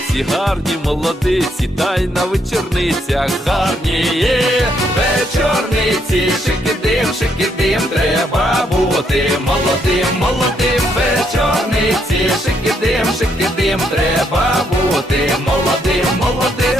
молодиці, гарні молодиці, та на вечорницях гарні є вечорниці, шикидим, шикидим, треба бути молодим, молодим, вечорниці, шикидим, шикидим, треба бути молодим, молодим.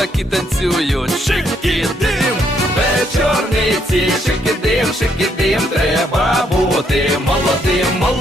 Вирує, козаки танцюють, шикідим, вечорниці, шикідим, шикідим, треба бути молодим, молодим,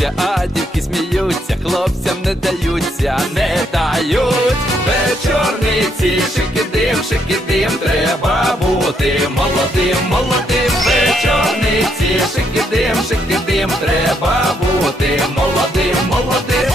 сміються, а дівки сміються, хлопцям не даються, не дають вечорниці, шикидим, шикидим, треба бути молодим, молодим, вечорниці, шикидим, шикидим, треба бути молодим, молодим.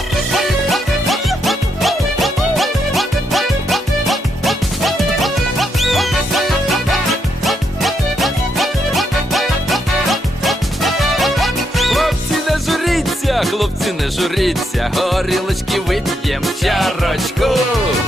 Хлопці не журіться, горілочки вип'єм чарочку.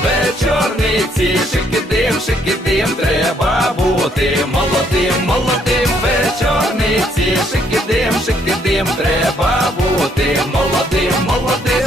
Вечорниці, шикидим, шикидим, треба бути молодим, молодим, вечорниці, шикидим, шикидим, треба бути молодим, молодим.